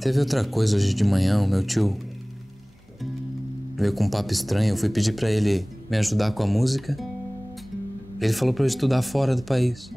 Teve outra coisa hoje de manhã, o meu tio veio com um papo estranho. Eu fui pedir para ele me ajudar com a música. Ele falou para eu estudar fora do país.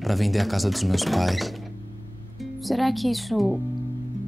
Para vender a casa dos meus pais. Será que isso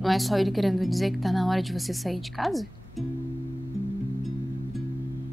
não é só ele querendo dizer que tá na hora de você sair de casa?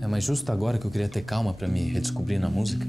É, mas justo agora que eu queria ter calma para me redescobrir na música.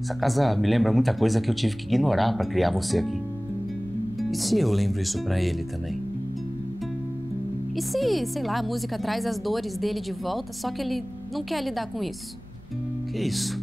Essa casa me lembra muita coisa que eu tive que ignorar para criar você aqui. E se eu lembro isso para ele também? E se, sei lá, a música traz as dores dele de volta, só que ele não quer lidar com isso? Que isso?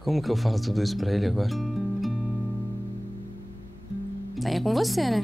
Como que eu falo tudo isso para ele agora? Aí é com você, né?